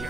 I'm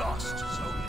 lost Zone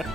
A.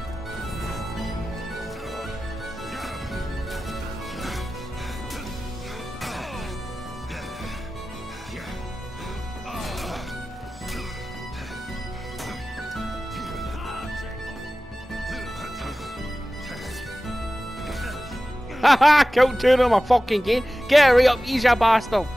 Zone A. Haha, killed two them, I fucking game. Get right up, easy bastard.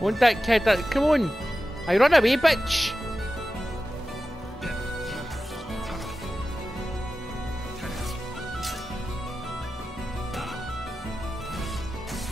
Want that kid that come on. I run away, bitch.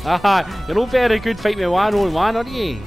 Haha, you're not very good fight me one on one, are you?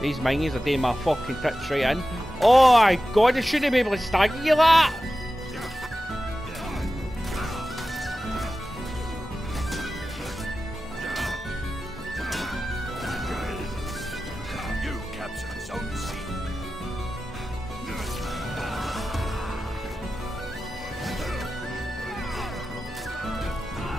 These minions are doing my fucking tits right in. Oh my god, I shouldn't be able to stagger you that!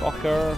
Fucker.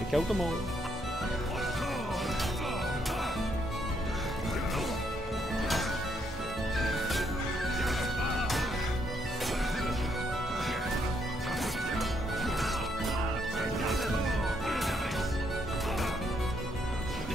We killed them all.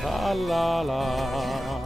La la la.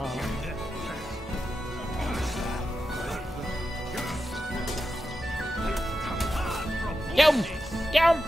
Get him! Get him!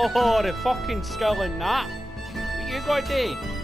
Oh, the fucking skull in that. What you got to do?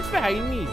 Who's behind me?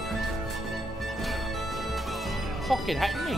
Fucking hit me.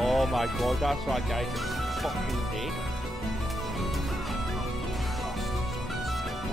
Oh my god, that's that guy just fucking dead.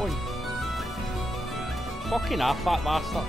Oi. Fucking half fat bastard.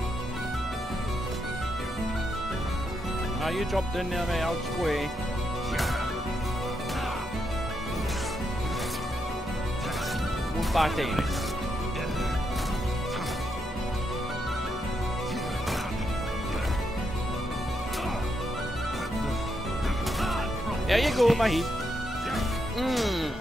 Now you drop down there mate, I'll just go away. One back in. There you go, my heat. Mmm.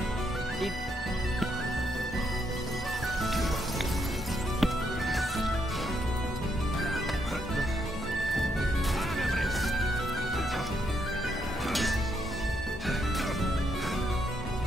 Heat.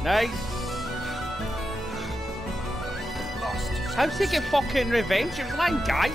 Nice. How's he get fucking revenge? It was one guy.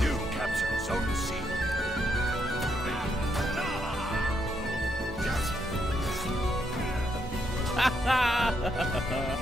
You captured Zone C.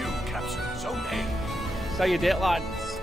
You captured Zone A. So you did, lads.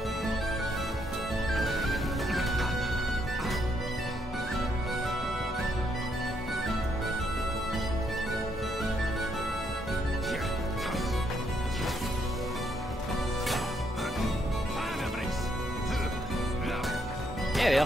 There.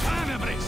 Tenebris!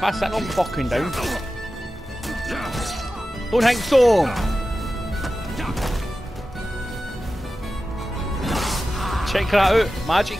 Pass that on fucking down. Don't think so! Check that out, magic.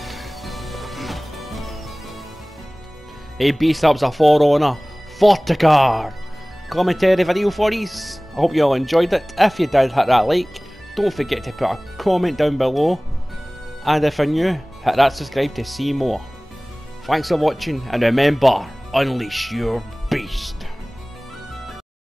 Hey, B subs a for honor. Vortiger! Commentary video for these. I hope you all enjoyed it. If you did, hit that like. Don't forget to put a comment down below. And if you're new, hit that subscribe to see more. Thanks for watching, and remember, unleash your beast.